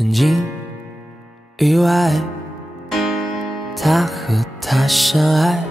曾经意外，他和她相爱，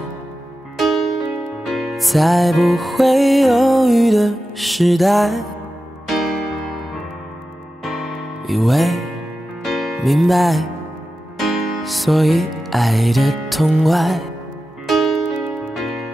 在不会犹豫的时代，以为明白，所以爱的痛快，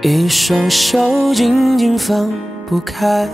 一双手紧紧放不开。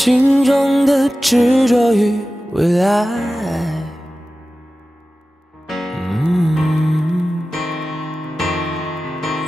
心中的执着与未来，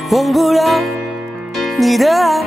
忘不了你的爱，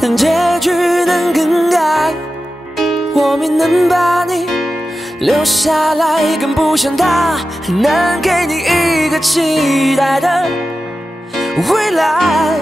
但结局能更改，我没能把你留下来，更不像他能给你一个期待的未来，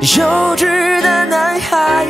幼稚的男孩。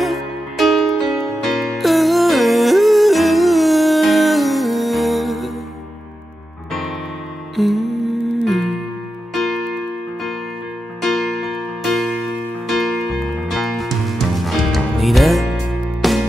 你的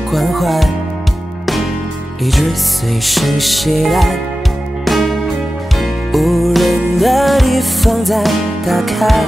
关怀一直随身携带，无人的地方再打开，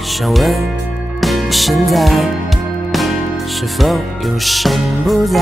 想问现在是否有生不在？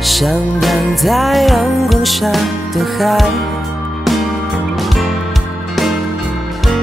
像躺在阳光下的海，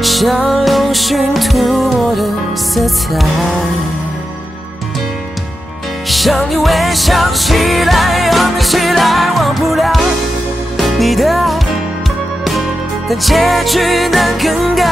像用心涂抹的色彩，向你微笑起来，拥抱起来，忘不了你的爱，但结局能更改，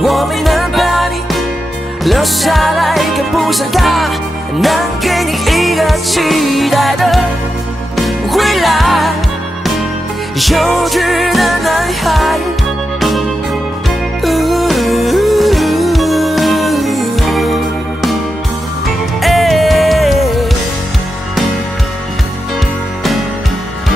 我没能把你留下来，更不像他能给你一个期待的未来，幼稚的男孩。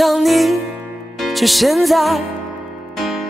想你，就现在，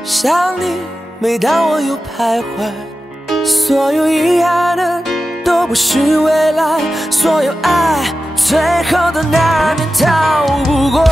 想你，每当我又徘徊，所有遗憾的都不是未来，所有爱最后都难免逃不过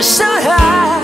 伤害。